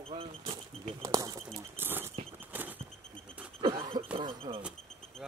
Ja,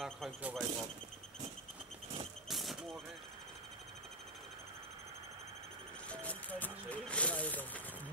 ik ga hem zo even. Morgen.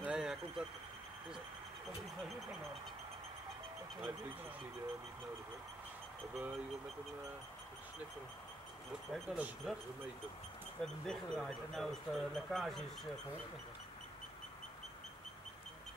Nee, hij komt uit. Komt heeft hier niet nodig. We hebben iemand met een sniffer. Kijk, dat is druk. We hebben hem dichtgedraaid en nou is de lekkage is geholpen.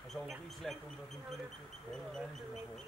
Er zal nog iets lekken omdat natuurlijk de hele lijn is nog vol.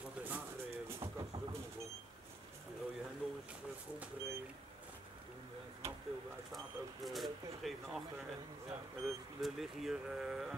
Ik was er aangereden, de kast is ook helemaal vol. De rode hendel is uh, vol gereden. Toen uh, vanaf tilde, hij staat ook uh, scheef naar achter. En, ja, er, liggen hier uh,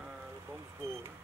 bandsporen.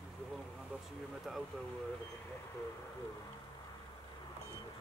Het is gewoon gegaan dat ze hier met de auto uh, Met z'n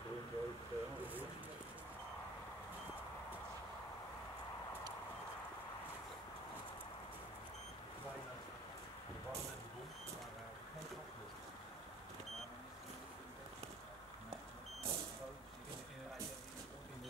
drinken heeft uh, Bijna de warm en de bom, maar uh, geen gaslucht.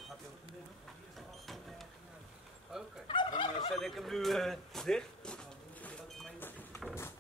Gaat hij ook binnen? Oké. Dan uh, zet ik hem nu uh, dicht.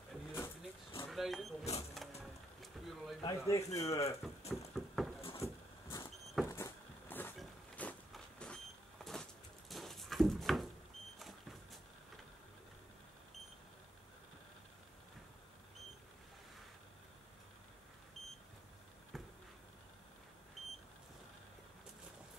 En hier heb je niks beneden? Hij is dicht nu. Uh.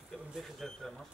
Ik heb hem dichtgezet, uh, Mas.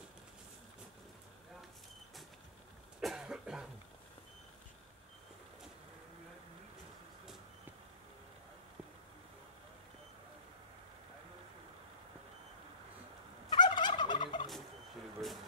But